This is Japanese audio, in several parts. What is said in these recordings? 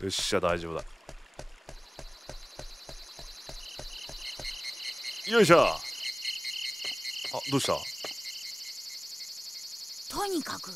よっしゃ大丈夫だ。よいしょ。あどうした？とにかく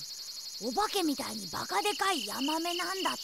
お化けみたいにバカでかいヤマメなんだって。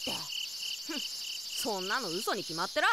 そんなの嘘に決まってら。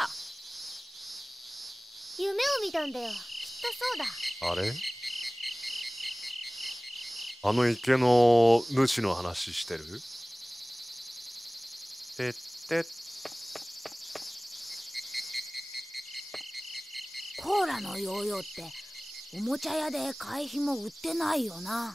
夢を見たんだよ。きっとそうだ。あれ？あの池の主の話してる？てって。コーラのヨーヨーっておもちゃ屋で会費も売ってないよな。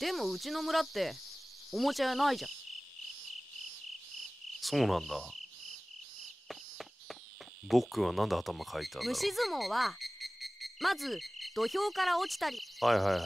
でもうちの村っておもちゃ屋ないじゃん。そうなんだ。僕はなんで頭かいたんだろう。虫相撲はまず土俵から落ちたり。はいはいはい。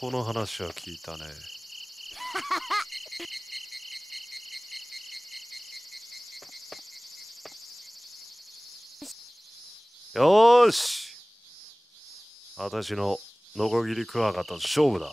この話は聞いたね よーし。私のノコギリクワガタ勝負だ。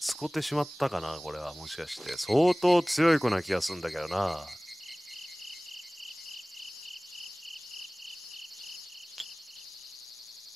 すこってしまったかなこれは。もしかして相当強い子な気がするんだけどな。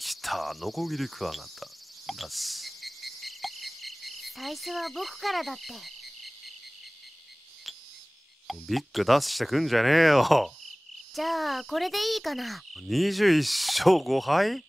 きたノコギリクワガタ。出す。最初は僕からだって。ビッグ出してくんじゃねえよ。じゃあこれでいいかな。21勝5敗？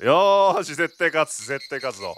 よーし絶対勝つ絶対勝つぞ。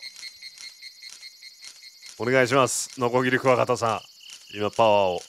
お願いします。ノコギリクワガタさん。今パワーを。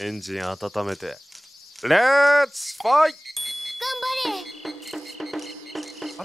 エンジン温めて。 Let's fight 頑張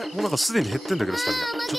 れもうなんかすでに減ってんだけどスタミナ。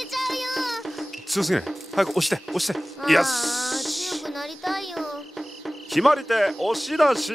強すぎない？早く押して押して。よし。強くなりたいよ。決まり手押し出し。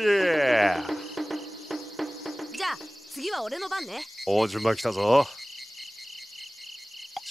じゃあ次は俺の番ね。大順番来たぞ。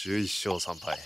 11勝3敗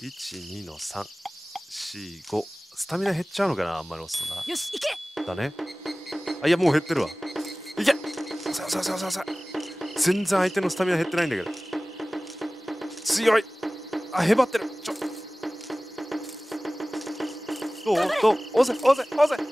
12の345スタミナ減っちゃうのかなあんまり押すとなよし行け。だね。あいやもう減ってるわ。いけ。さあさあさあさあさあ全然相手のスタミナ減ってないんだけど。強い。あへばってる。ちょ。どう？どう？押せ押せ押せ。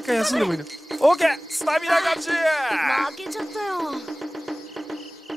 一回休んでもいいの？オッケー！スタミナ勝ち！負けちゃったよ。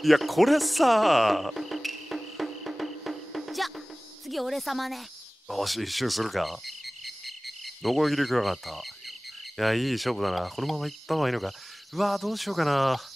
いやこれさ。じゃ次俺様ね。よし一周するか。ノコギリクワガタいやいい勝負だな。このまま行った方がいいのか。うわどうしようかな。一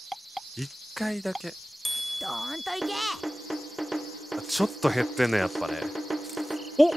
回だけ。どーんといけ。ちょっと減ってんねやっぱね。おお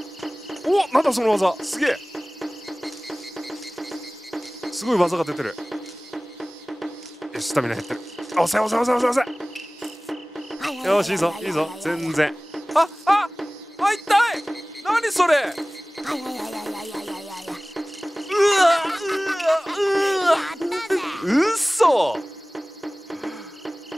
なんだその技。すげえ。すごい技が出てる。よしスタミナ減ってる。押せ押せ押せ押せ押せよしいいぞいいぞ全然。あああ痛い。何それ。うわうわうわ。うっそ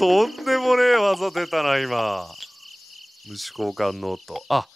とんでもねえ技出たな今。虫交換ノート。あ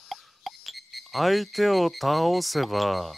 相手を倒せば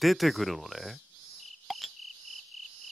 出てくるのね。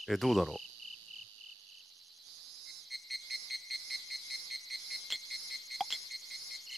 えどうだろう。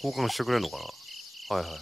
交換してくれんのかな。はいはい。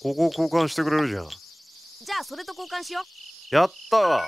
ここ交換してくれるじゃん。じゃあそれと交換しよう。やったわ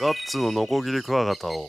ガッツのノコギリクワガタを。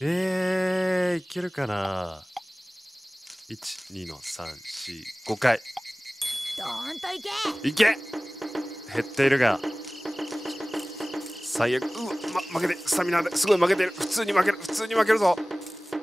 えー、いけるかな。12の345回ドーンといけ。いけ。減っているが。最悪。うわ、ま、負けてスタミナで。すごい負けてる。普通に負ける。普通に負けるぞ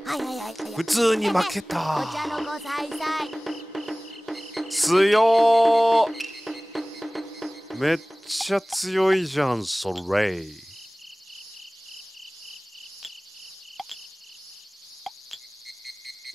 はいはいはいはい。普通に負けおた茶の子さいさい。強ーめっちゃ強いじゃんそれ。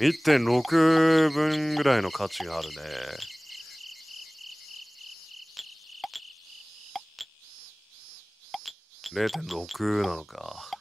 1.6分ぐらいの価値があるね。0.6なのか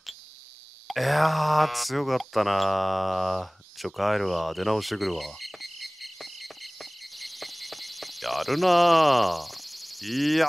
いやー強かったなちょ帰るわ。出直してくるわ。やるなあいや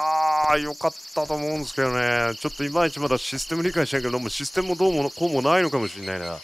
ーよかったと思うんですけどね。ちょっといまいちまだシステム理解しないけどもうシステムもどうもこうもないのかもしれないな。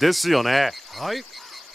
ですよね。はい。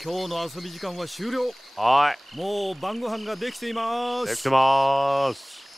今日の遊び時間は終了。はもう晩ご飯ができています。いできてます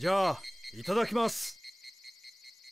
じゃあいただきます。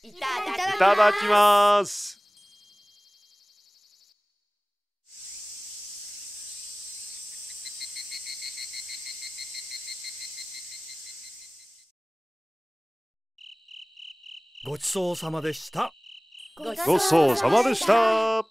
いただきだいただきますごちそうさまでした。ごごちそうさまでした。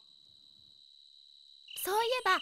そういえば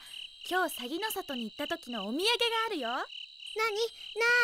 今日詐欺の里に行った時のお土産があるよ。なに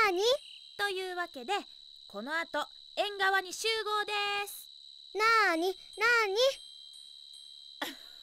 なにというわけでこの後縁側に集合です。なに？な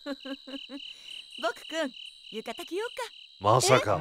僕くん浴衣着ようか。まさか。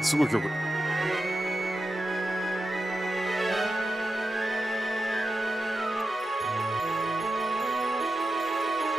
すごい曲。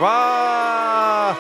わー。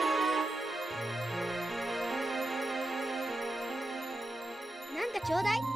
になんかちょうだい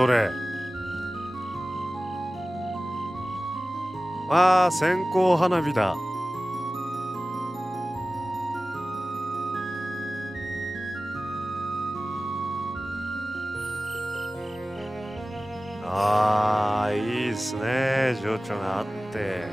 どれ？わあ線香花火だ。あーいいっすね。情緒があって。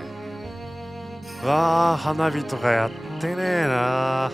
わあ花火とかやってねえな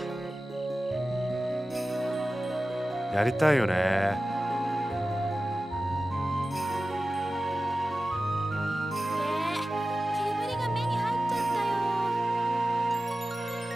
やりたいよね。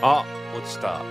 あ落ちた。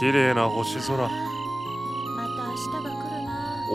綺麗な星空。また明日が来るな。お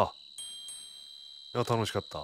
おあいや楽しかった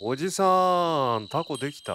おじさんタコできた？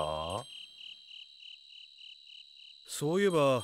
そういえば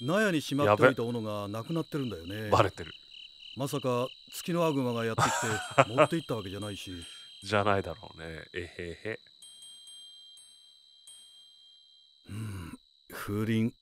納屋にしまっておいたものがなくなってるんだよね。バレてる。まさか月のアグマがやってきて 持って行ったわけじゃないし。じゃないだろうね。えへへ。うん風鈴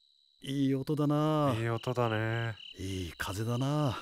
いい音だな。いい音だね。いい風だな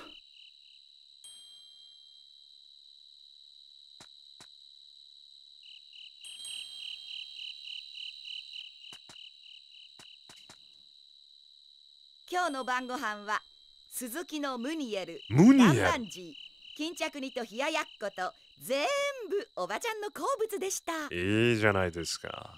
今日の晩ご飯は鈴木のムニエルムニエバンジー巾着煮と冷ややっこと全部おばちゃんの好物でした。いいじゃないですか。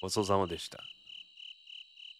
ごちそうさまでした。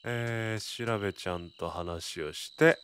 えー、調べちゃんと話をして。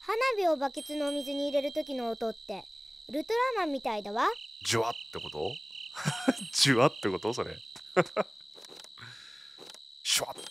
花火をバケツのお水に入れる時の音ってウルトラマンみたいだわ。ジュワってこと？ジュワってこと？それ。シュワッ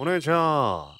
お姉ちゃん。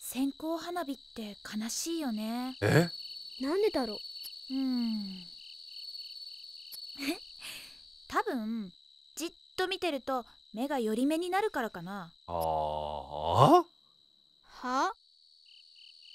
線香花火って悲しいよね。え？なんでだろう？うん。多分じっと見てると目が寄り目になるからかな。あ？ーは？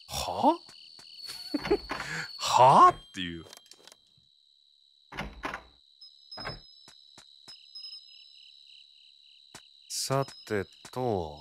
は？は？っていうさてと。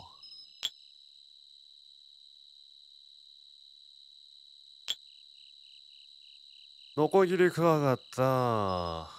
ノコギリクワガタ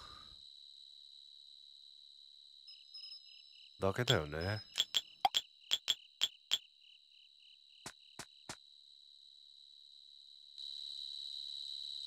だけだよね。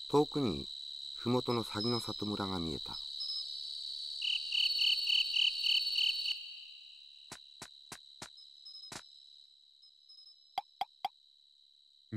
遠くに麓の鷺の里村が見えた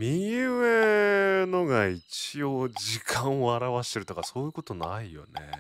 右上のが一応時間を表してるとかそういうことないよね。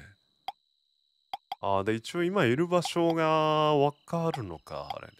ああで一応今いる場所がわかるのかあれで。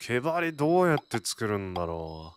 毛針どうやって作るんだろ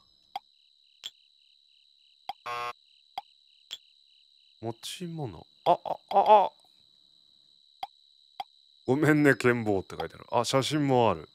う。持ち物。ああああ。ごめんね剣棒って書いてある。あ写真もある。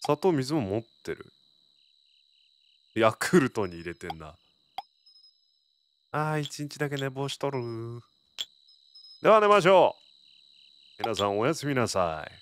砂糖水も持ってる。ヤクルトに入れてんなああ一日だけ寝坊しとる。では寝ましょう。皆さんおやすみなさい。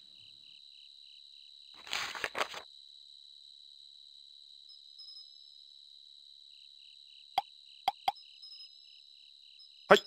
はい。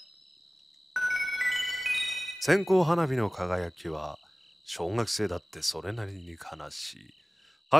線香花火の輝きは小学生だってそれなりに悲しい。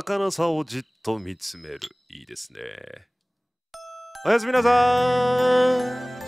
儚さをじっと見つめるいいですねおやすみなさい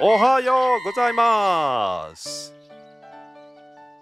おはようございます。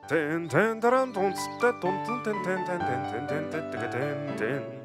てんてんたらんとんつってとんつんてんてんてんてんてんてんてんてんてんてん。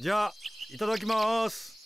じゃあいただきます。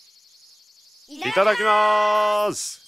いただきます。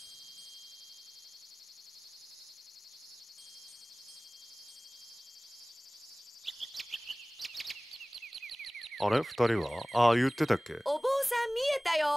あれ？二人は？ああ言ってたっけ？お坊さん見えたよ。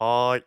はーい。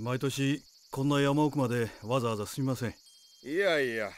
毎年こんな山奥までわざわざすみません。いやいや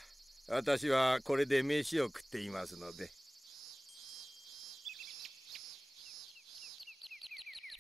私はこれで飯を食っていますので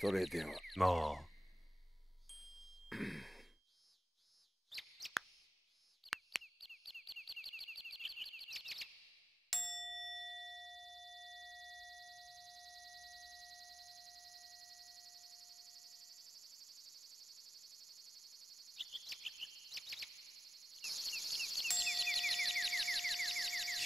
それではまあ。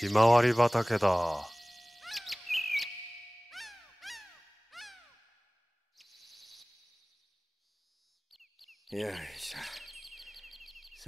ひまわり畑だ。よいしょ。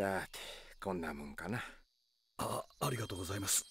さてこんなもんかな。あありがとうございます。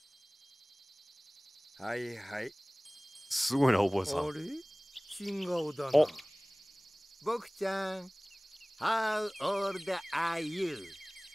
はいはい。すごいな、お坊さん。あれ？新顔だな。お僕ちゃん。How old are you?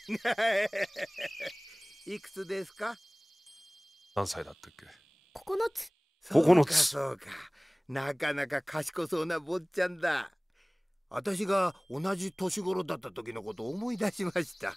いくつですか？何歳だったっけ？9つ。9つ。そうかそうか。なかなか賢そうな坊ちゃんだ。私が同じ年頃だった時のことを思い出しました。ん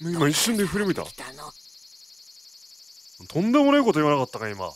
今一瞬で振り向いた？来たの？とんでもないこと言わなかったか、今。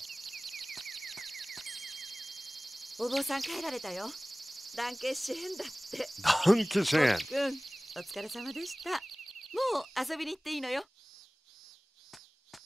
お坊さん帰られたよ。団結支援だって。ダンケシェーン。くんお疲れ様でした。もう遊びに行っていいのよ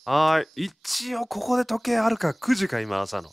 はい。一応ここで時計あるか、9時か、今朝の。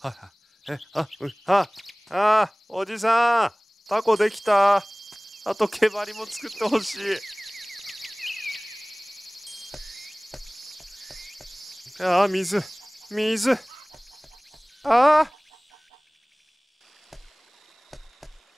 はいはい。え、あ、う、あ、あ、おじさん、タコできた。あと、毛針も作ってほしい。あー、水、水。ああ。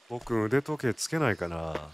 僕、腕時計つけないかな。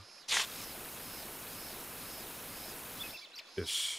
よし。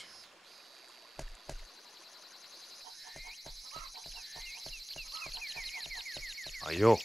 よ。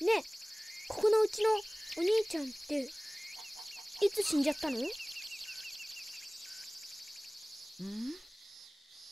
ねえここのうちのお兄ちゃんっていつ死んじゃったの？うん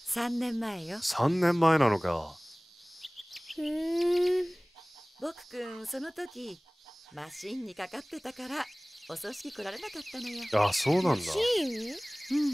？3年前よ。3年前なのか。ふーん。僕くんその時マシンにかかってたからお葬式来られなかったのよ。あ、そうなんだ。シーンう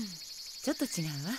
ん。ちょっと違うわ。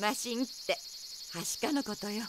マシンってはしかのことよ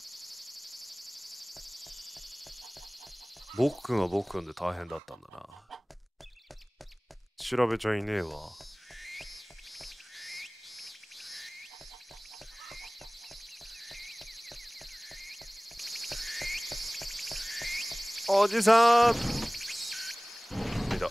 僕くんは僕くんで大変だったんだな。調べちゃいねえわ。おじさん見た。あ、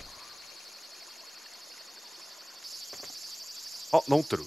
治ってる。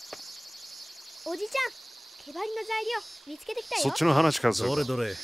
おじちゃん毛針の材料見つけてきたよ。そっちの話からするか。どれどれ。あれ？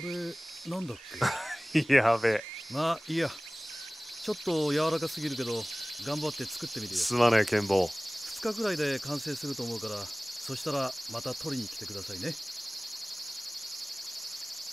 これなんだっ やべえ。けまあいいや。ちょっと柔らかすぎるけど頑張って作ってみるよ。すまねえ剣坊2日くらいで完成すると思うからそしたらまた取りに来てくださいね。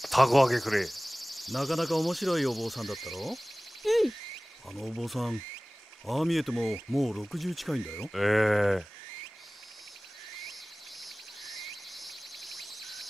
タコ揚げくれ。なかなか面白いお坊さんだったろ？うん。あのお坊さんああ見えてももう60近いんだよ。ええ。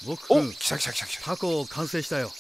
お僕君来た来た来た来た。タコ完成したよ。ん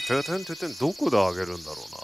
ててんててんどこであげるんだろうな。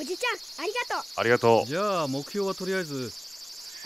おじちゃんありがとう。ありがとう。じゃあ目標はとりあえず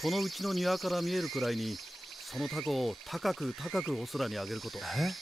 このうちの庭から見えるくらいにそのタコを高く高くお空に上げること。え？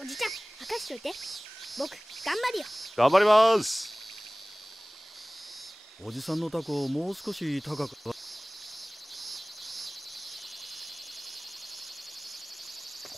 おじちゃん任しといて。僕頑張るよ。頑張りますおじさんのタコをもう少し高く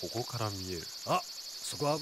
ここから見えるあそこは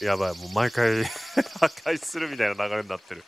やばいもう毎回 破壊するみたいな流れになってる。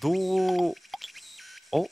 どうお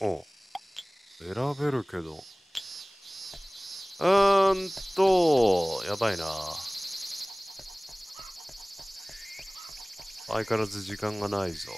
お選べるけど。うーんとやばいな。相変わらず時間がないぞ。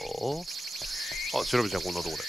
あ調べちゃんこんなとこで。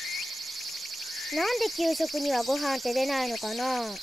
なんで給食にはご飯って出ないのかな？え？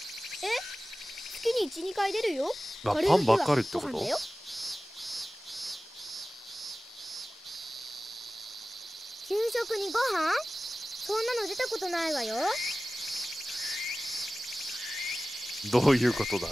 月に12回出るよ。あパンばっかりってこと？給食にご飯？そんなの出たことないわよ。どういうことだ？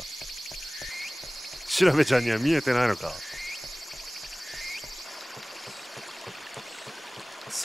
調べちゃんには見えてないのか？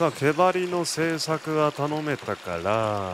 さあ毛針の製作が頼めたから。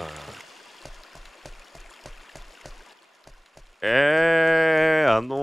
えー、あのー、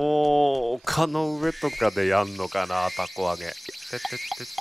丘の上とかでやんのかなタコ揚げ。てってってってっ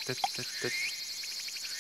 てって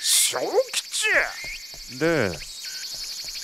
小吉で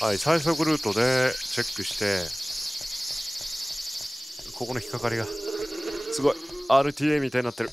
はい最速ルートでチェックしてここの引っかかりが。すごい。RTA みたいになってる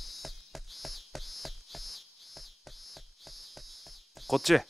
こっち。へは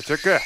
いチェック。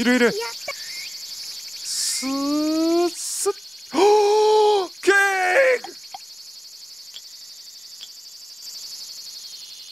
いるいる。やった。スースッ。お ーケーキ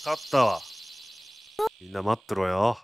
勝ったわ。みんな待ってろよ。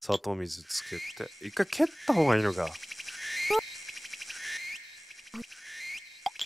砂糖水つけて。一回蹴った方がいいのか。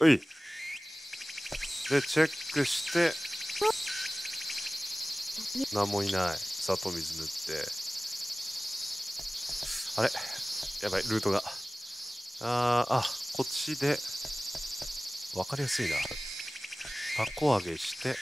ういでチェックして何もいない。砂糖水塗って。あれ？やばいルートが。あーあこっちで。分かりやすいな。タコ揚げして。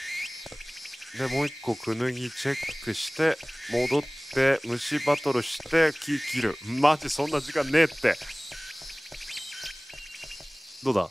でもう一個くぬぎチェックして戻って虫バトルして木切る。マジそんな時間ねえって。どうだ？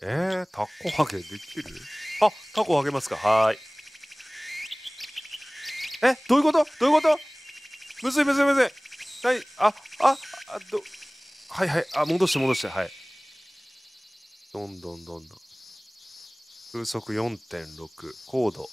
えー、タコ揚げできる？あタコ揚げますか？はい。えどういうこと？どういうこと？むずいむずいむずい。はいあああどはいはいあ戻して戻して。はい。どんどんどんどん。風速4.6高度。ん？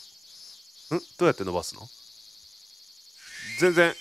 どうやって伸ばすの？全然。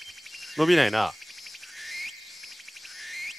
伸びないな。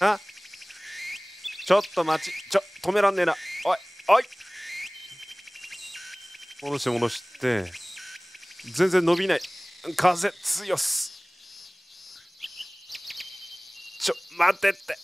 あ？ちょっと待ち。ちょ止めらんねえな。おい。戻して戻して。全然伸びない。風強っす。ちょ待ってって。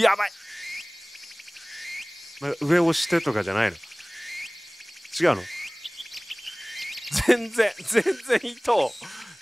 やばい。上押してとかじゃないの。違うの？全然全然糸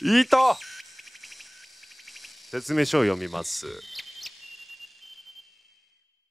糸説明書を読みます。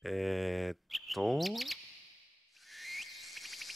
えー、っと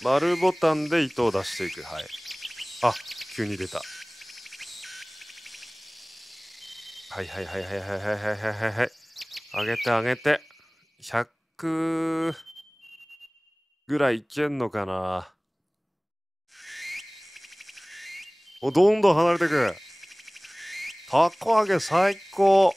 丸ボタンで糸を出していく。はい。あ急に出た。はいはいはいはいはいはいはいはいはいはい。上げて上げて。100ぐらいいけんのかな。おどんどん離れてく。たこ揚げ最高。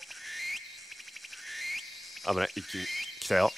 危ない。一気に。来たよ。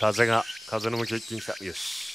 風が風の向き一気に来た。よし。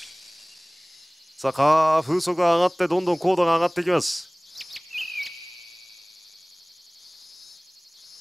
さあ風速が上がってどんどん高度が上がっていきます。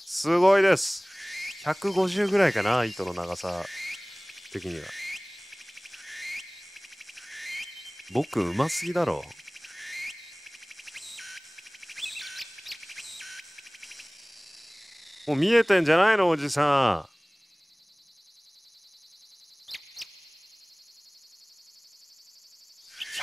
すごいです。150ぐらいかな糸の長さ的には。僕うますぎだろ。もう見えてんじゃないのおじさん。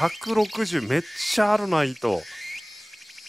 160めっちゃあるな糸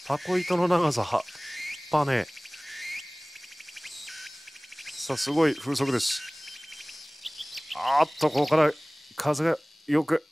タコ糸の長さはっぱね。さあすごい風速です。あーっとここから風がよく。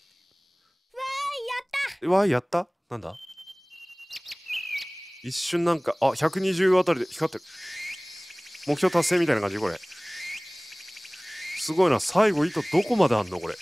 わーやった。なんだ？一瞬なんかあ120あたりで光ってる。目標達成みたいな感じこれ。すごいな。最後糸どこまであんのこれ？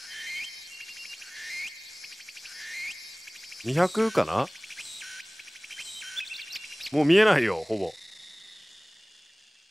200かな？もう見えないよほぼ。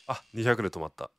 あ200で止まった。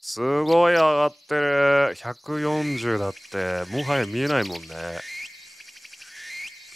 すごい上がってる。140だって。もはや見えないもんね。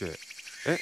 OK え？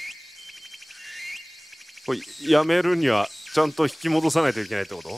これやめるにはちゃんと引き戻さないといけないってこと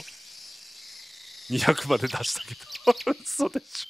?200 まで出したけど。嘘でし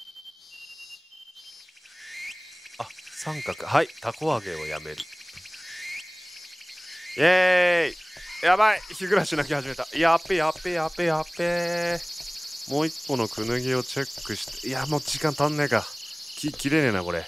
ょあ三角。はいたこ揚げをやめる。イエーイ。やばい日暮らし泣き始めた。やっべやっべやっべやっべ。もう一個のくぬぎをチェックして。いやもう時間足んねえか。き切れねえなこれ。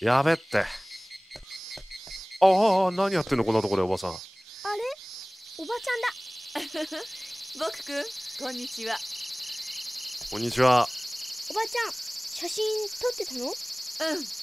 やべって。ああ何やってんのこんなとこでおばさん。あれ？おばちゃんだ。僕くんこんにちは。こんにちは。おばちゃん写真撮ってたの？うん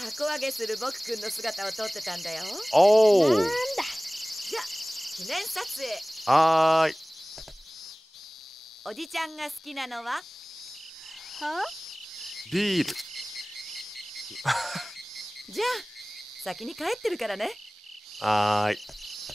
たこ揚げする僕くんの姿を撮ってたんだよ。おおなんだ。じゃ記念撮影。はーい。おじちゃんが好きなのは？は？ビール。じゃあ先に帰ってるからね。はーい。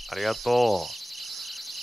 ありがとう。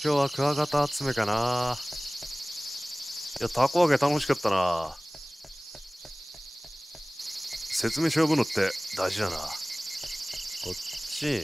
今日はクワガタ集めかな。いやたこ揚げ楽しかったな説明し呼ぶのって。大事だな。こっち。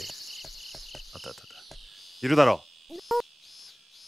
あったあったあった。いるだろ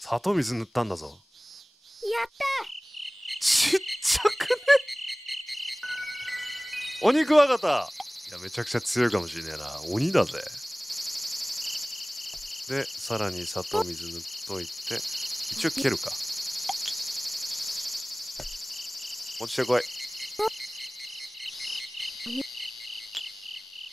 砂糖水塗ったんだぞ。やっちっちゃくね。鬼クワガタいやめちゃくちゃ強いかもしれねえな。鬼だぜ。でさらに砂糖水塗っといて。一応蹴るか。落ちてこい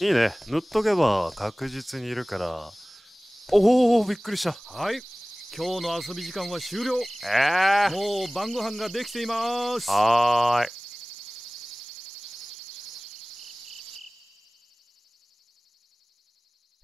いいね。塗っとけば確実にいるから。おおびっくりした。はい。今日の遊び時間は終了。ええもう晩ご飯ができています。はーい。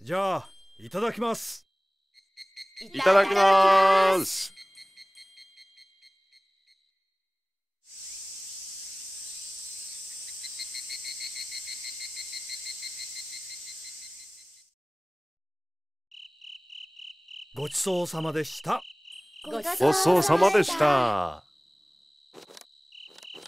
じゃあいただきます。いただきますごちそうさまでした。ごちそうさまでした。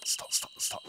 スタスタスタ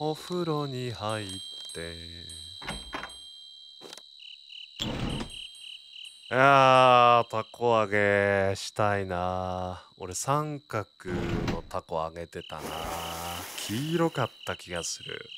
お風呂に入っていやーたこ揚げしたいな。俺三角のたこ揚げてたな。黄色かった気がする。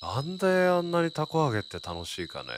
なんであんなにたこ揚げって楽しいかね。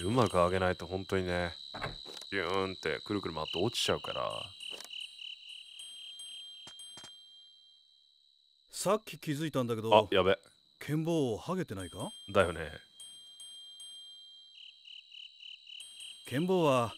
うまく揚げないと本当にねビューンってくるくる回って落ちちゃうから。さっき気づいたんだけあどやべ剣棒剥げてないか？だよね。剣棒は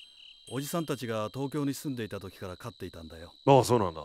おじさんたちが東京に住んでいた時から飼っていたんだよ。ああそうなんだ。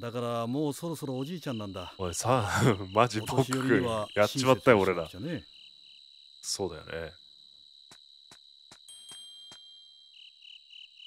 だからもうそろそろおじいちゃんなんだ。おいさ マジお僕やっちまったよ俺ら。そうだよね。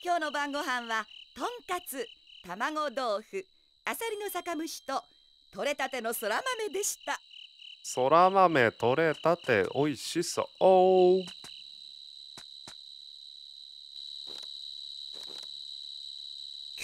今日の晩ご飯はとんかつ卵豆腐あさりの酒蒸しと取れたてのそら豆でしたそら豆取れたておいしそう。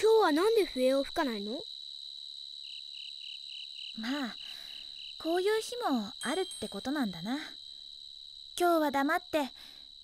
今日はなんで笛を吹かないの？まあこういう日もあるってことなんだな。今日は黙って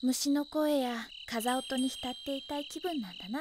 虫の声や風音に浸っていたい気分なんだな。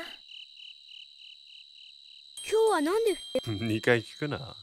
今日はなんで2 回聞くな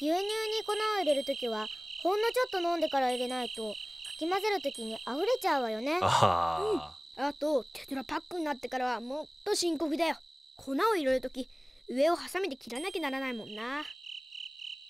牛乳に粉を入れるときはほんのちょっと飲んでから入れないとかき混ぜるときに溢れちゃうわよね。ああ、あとテトラパックになってからはもっと深刻だよ粉を入れるとき上をハサミで切らなきゃならないもんな。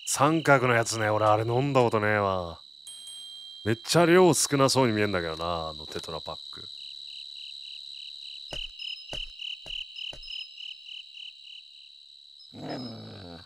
三角のやつね俺あれ飲んだことねえわ。めっちゃ量少なそうに見えんだけどなあのテトラパック。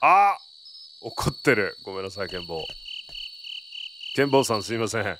あ怒ってる。ごめんなさいケンボーケンボーさんすいません。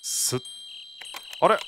すっあれ？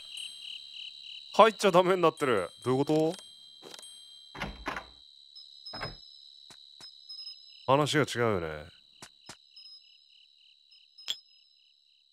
入っちゃダメになってる。どういうこと？話が違うよね。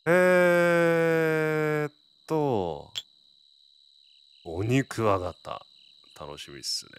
えー、っとお肉上がった。楽しみっすね。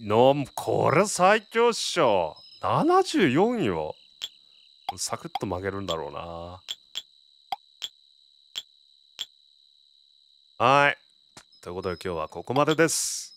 のこれ最強っしょ。74よサクッと曲げるんだろうな。はい。ということで今日はここまでです。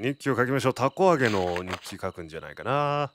日記を書きましょう。たこ揚げの日記書くんじゃないかな。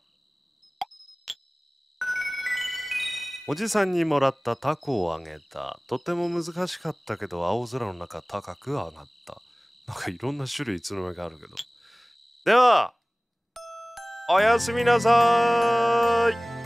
おじさんにもらったタコをあげた。とても難しかったけど青空の中高く上がった。なんかいろんな種類いつの間にかあるけど。ではおやすみなさい。